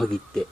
バギって。